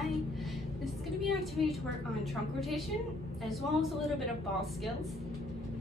Hi, this is going to be an activity to work on trunk rotation as well as a little bit of ball skills.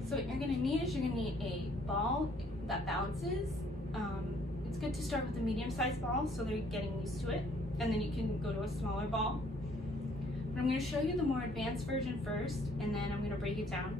So what you're going to need is you're going to need a ball that bounces. Um, it's good to start with a medium-sized ball so they're getting used to it and then you can go to a smaller ball. But I'm going to show you the more advanced version first and then I'm going to break it down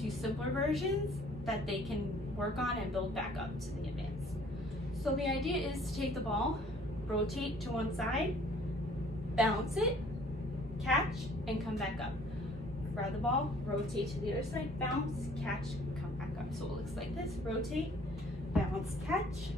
to simpler versions that they can work on and build back up to the advanced. So the idea is to take the ball, rotate to one side, bounce it, catch, and come back up. Grab the ball, rotate to the other side, bounce, catch, come back up. So it looks like this, rotate, bounce, catch,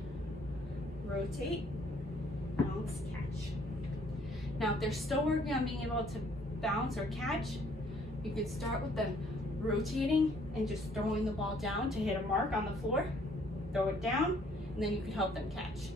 rotate, bounce, catch. Now if they're still working on being able to bounce or catch, you could start with them rotating and just throwing the ball down to hit a mark on the floor, throw it down, and then you can help them catch.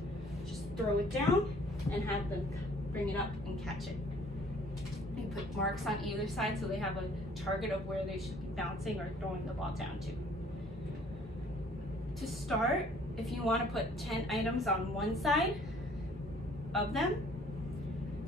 Just throw it down and have them bring it up and catch it. You put marks on either side so they have a target of where they should be bouncing or throwing the ball down to. To start, if you want to put 10 items on one side of them,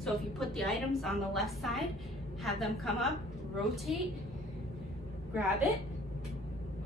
so if you put the items on the left side, have them come up, rotate, grab it,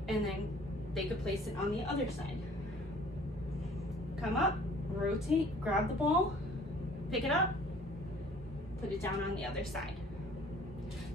and then they could place it on the other side. Come up, rotate, grab the ball, pick it up, put it down on the other side.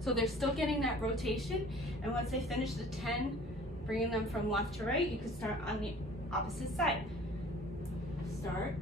So they're still getting that rotation, and once they finish the 10, bringing them from left to right, you can start on the opposite side. Start,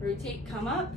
rotate, come up,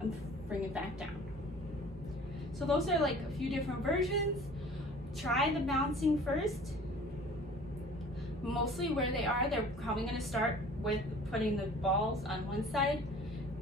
and bring it back down. So those are like a few different versions. Try the bouncing first. Mostly where they are, they're probably gonna start with putting the balls on one side,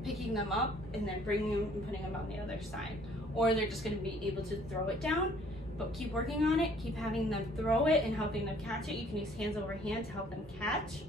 picking them up, and then bringing them and putting them on the other side. Or they're just gonna be able to throw it down, but keep working on it, keep having them throw it and helping them catch it. You can use hands over hand to help them catch.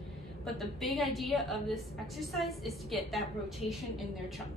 But the big idea of this exercise is to get that rotation in their trunk.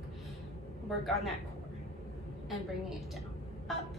Work on that core and bringing it down, up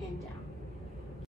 and down.